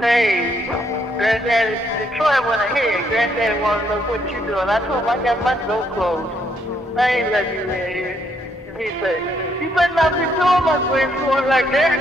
Hey, Granddaddy, Detroit went ahead. Granddaddy wanted to know what you doing. I told him I got my door closed. I ain't letting you in here. And he said, you better not be doing my grandson like that.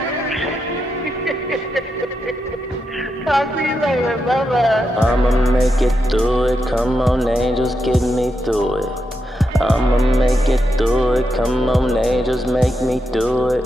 Talk to you later. Bye-bye. I'ma make it through it. Come on, angels, get me through it. I'ma make it through it. Come on, angels, make me do it.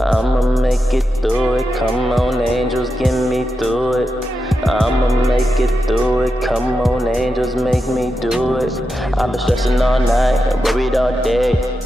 I'ma make it through it. Come on, angels, get me through it. I'ma make it through it. Come on, angels, make me do it. I've been stressing all night and worried all day.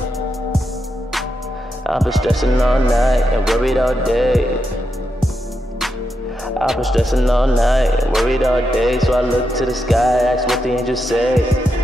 I've been stressing all night and worried all day. I've been stressing all night and worried all day. So I look to the sky, ask what the angels say.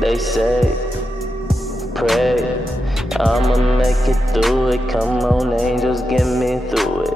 They say, pray. I'ma make it through it. Come on, angels, get me through it.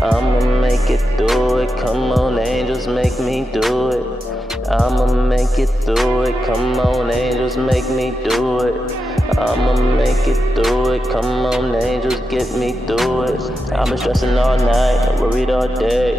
I'ma make it through it. Come on, angels, make me do it. I'ma make it through it. Come on, angels, make me do it. I'ma make it through it. Come on, angels, get me through it. I've been stressing all night worried all day.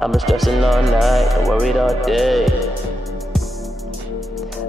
I've been stressing all night worried all day.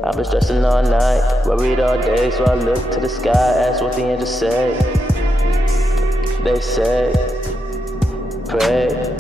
I've been stressing all night, worried all day. So I look to the sky, ask what the angels say. They say, pray.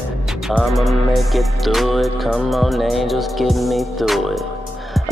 I'ma make it through it. Come on, angels, get me through it.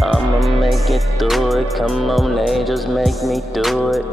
I'ma make it through it. Come on, angels, make me do it.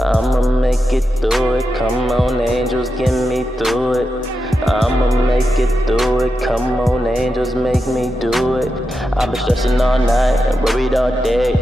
I'ma make it through it. Come on, angels, get me through it. I'ma make it through it. Come on, angels, make me do it. I've been stressing all night and worried all day.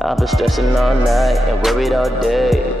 I've been stressing all night and worried all day.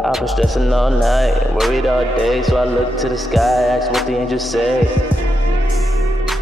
I've been stressing all night and worried all day. So I look to the sky, ask what the angels say.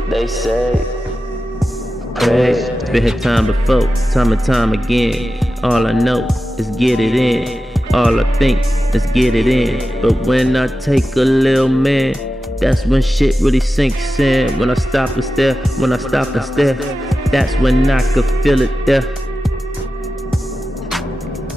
They say, pray. Been here time before, time and time again. All I know is get it in. All I think is get it in. But when I take a little man, that's when shit really sinks in. When I stop and stare, when I stop and stare, that's when I could feel it there.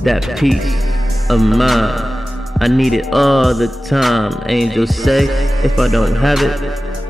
That peace of mind. I need it all the time. Angels say, if I don't have it,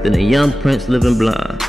then a young prince living blind.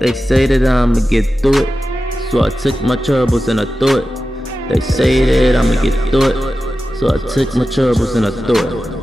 They say that I'ma get through it, so I took my troubles and I threw it. They say that I'ma get through it, so I took my troubles and I threw it.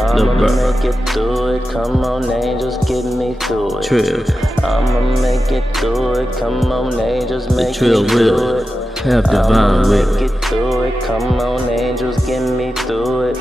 I'ma make it through it. Come on, angels, get me through it. Trill, I'ma make it through it. Come on, angels, make me will it. have I'ma divine will. make it through it. Come on, angels, get me through it.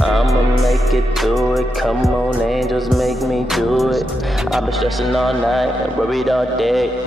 I'ma make it through it. Come on, angels, make me do it. I've been stressing all night and worried all day.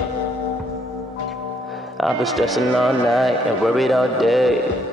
I've been stressing all night and worried all day.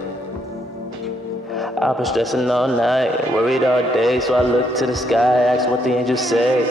I've been stressing all night worried all day. So I look to the sky, ask what the angels say.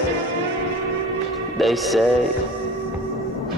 They say,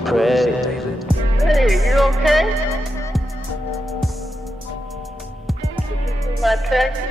pray. Hey, you okay? Did you see my text?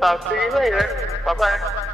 Talk to you later. Bye-bye.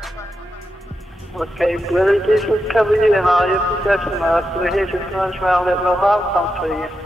Okay, brother, Jesus cover you and all your possessions. I'll to the hedge of guns around, let no harm come to you.